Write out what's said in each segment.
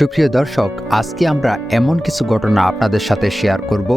সুপ্রিয় দর্শক, আজকে আমরা এমন কিছু ঘটনা আপনাদের সাথে শেয়ার করব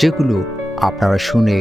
যেগুলো আপনারা শুনে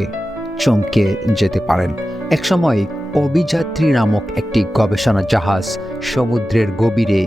চমকে যেতে পারেন। একসময় অভিযাত্রী নামক একটি গবেষণা জাহাজ সমুদ্রের গভীরে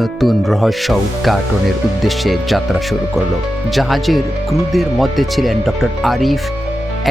নতুন রহস্য উদ্ঘাটনের উদ্দেশ্যে যাত্রা শুরু করল। জাহাজের ক্রুদের মধ্যে ছিলেন ডক্টর আরিফ,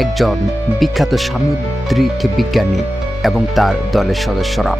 একজন বিখ্যাত সামুদ্রিক বিজ্ঞানী এবং তার দলের সদস্যরা।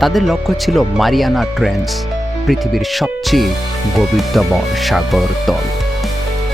তাদের লক্ষ্য ছিল মারিয়ানা ট্রেন্স পৃথিবীর সবচেয়ে গভীরতম সাগর দল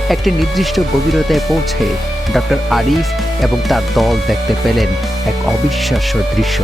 একটি নির্দিষ্ট গভীরতায় পৌঁছে ডক্টর আরিফ এবং তার দল দেখতে পেলেন এক অবিশ্বাস্য দৃশ্য।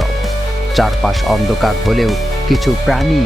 চারপাশ অন্ধকার হলেও কিছু প্রাণী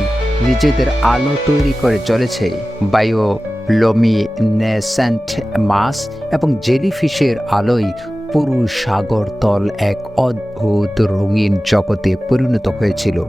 নিজেদের আলো তৈরি করে চলেছে বায়ো লোমিনেসেন্ট মাছ এবং জেলিফিশের আলোয় পুরো সাগর তল এক অদ্ভুত রঙিন জগতে পরিণত হয়েছিল।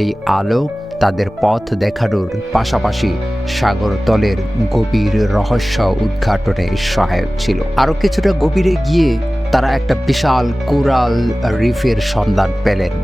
এই আলো তাদের পথ দেখানোর পাশাপাশি সাগর তলের গভীর রহস্য উদ্ঘাটনে সহায়ক ছিল। আরও কিছুটা গভীরে গিয়ে তারা একটা বিশাল কোরাল রিফের সন্ধান পেলেন।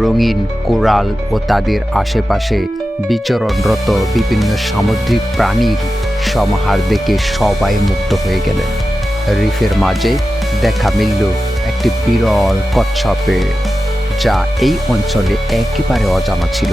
রঙিন কোরাল ও তাদের আশেপাশে বিচরণরত বিভিন্ন সামুদ্রিক প্রাণীর সমাহার দেখে সবাই মুক্ত হয়ে গেলেন। রিফের মাঝে দেখা মিলল একটি বিরল কচ্ছপের যা এই অঞ্চলে একেবারে অজানা ছিল।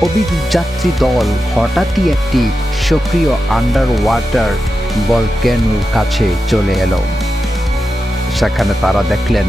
অভিযাত্রী দল হঠাৎই একটি সক্রিয় আন্ডার ওয়াটার বলক্যানোর কাছে চলে এলো। সেখানে তারা দেখলেন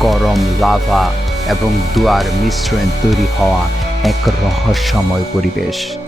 গরম লাভা এবং দুয়ার মিশ্রণ তৈরি হওয়া এক রহস্যময় পরিবেশ।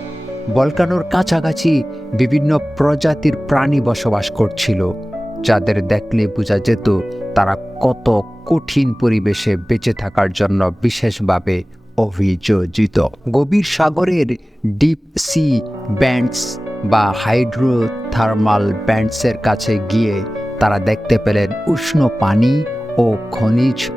বলকানোর কাছাকাছি বিভিন্ন প্রজাতির প্রাণী বসবাস করছিল। যাদের দেখলে বোঝা যেত তারা কত কঠিন পরিবেশে বেঁচে থাকার জন্য বিশেষভাবে অভিযোজিত। গভীর সাগরের ডিপ সি ব্যান্ডস বা হাইড্রোথার্মাল ব্যান্ডসের কাছে গিয়ে তারা দেখতে পেলেন উষ্ণ পানি ও খনিজ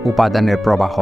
উপাদানের প্রবাহ।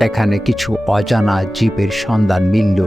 এখানে কিছু অজানা জীবের সন্ধান মিলল,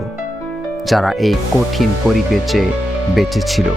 যারা এই কঠিন পরিবেশে বেঁচে ছিল।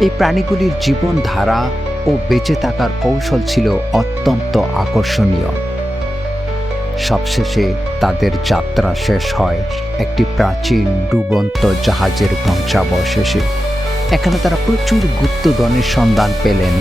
এই প্রাণীগুলির জীবনধারা ও বেঁচে থাকার কৌশল ছিল অত্যন্ত আকর্ষণীয়। সবশেষে তাদের যাত্রা শেষ হয় একটি প্রাচীন ডুবন্ত জাহাজের ধ্বংসাবশেষে। এখানে তারা প্রচুর গুপ্তধনের সন্ধান পেলেন,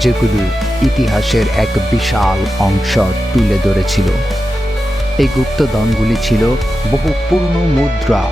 যেগুলো ইতিহাসের এক বিশাল অংশ তুলে ধরেছিল। এই গুপ্তধনগুলি ছিল বহু পুরনো মুদ্রা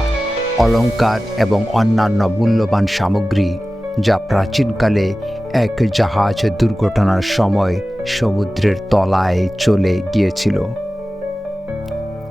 অলঙ্কার এবং অন্যান্য মূল্যবান সামগ্রী যা প্রাচীনকালে এক জাহাজ দুর্ঘটনার সময় সমুদ্রের তলায় চলে গিয়েছিল।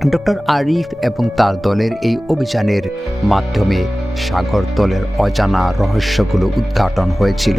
ডক্টর আরিফ এবং তার দলের এই অভিযানের মাধ্যমে সাগরতলের অজানা রহস্যগুলো উদ্ঘাটন হয়েছিল।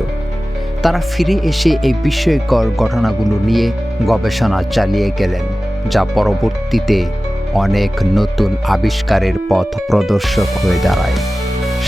তারা ফিরে এসে এই বিস্ময়কর ঘটনাগুলো নিয়ে গবেষণা চালিয়ে গেলেন, যা পরবর্তীতে অনেক নতুন আবিষ্কারের পথ প্রদর্শক হয়ে দাঁড়ায়।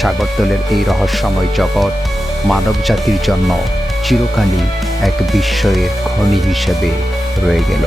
সাগরতলের এই রহস্যময় জগৎ মানব জাতির জন্য চিরকালই এক বিস্ময়ের খনি হিসেবে রয়ে গেল।